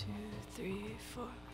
two, three, four.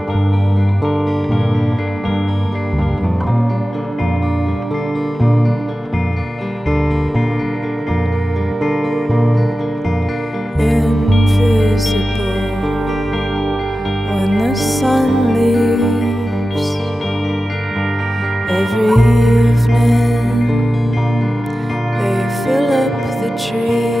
tree.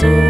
too.